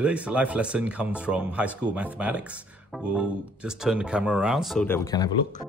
Today's life lesson comes from high school mathematics. We'll just turn the camera around so that we can have a look.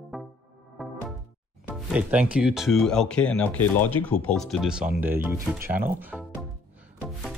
Okay, thank you to LK and LK Logic who posted this on their YouTube channel.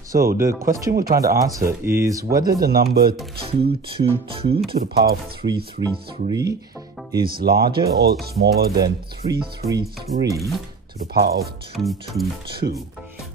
So the question we're trying to answer is whether the number 222 to the power of 333 is larger or smaller than 333 to the power of 222.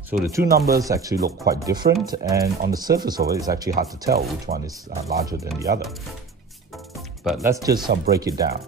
So the two numbers actually look quite different and on the surface of it, it's actually hard to tell which one is uh, larger than the other. But let's just uh, break it down.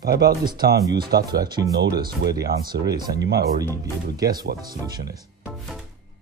By about this time, you start to actually notice where the answer is, and you might already be able to guess what the solution is.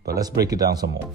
But let's break it down some more.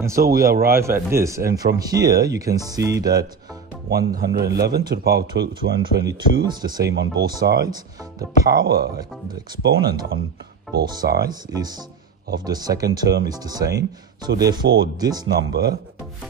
And so we arrive at this. And from here, you can see that 111 to the power of 222 is the same on both sides. The power, the exponent on both sides is of the second term is the same. So therefore, this number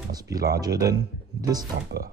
must be larger than this number.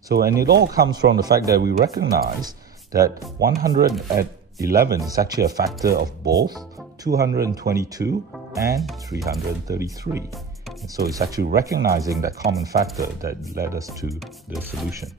So, and it all comes from the fact that we recognize that 111 is actually a factor of both 222 and 333. So it's actually recognizing that common factor that led us to the solution.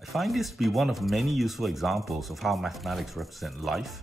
I find this to be one of many useful examples of how mathematics represent life.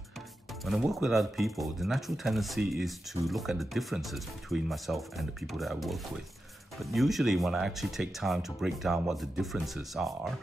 When I work with other people, the natural tendency is to look at the differences between myself and the people that I work with. But usually when I actually take time to break down what the differences are,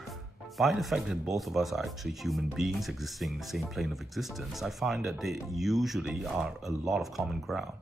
by the fact that both of us are actually human beings existing in the same plane of existence, I find that there usually are a lot of common ground.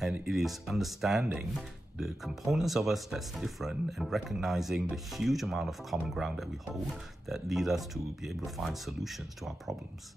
And it is understanding the components of us that's different and recognizing the huge amount of common ground that we hold that lead us to be able to find solutions to our problems.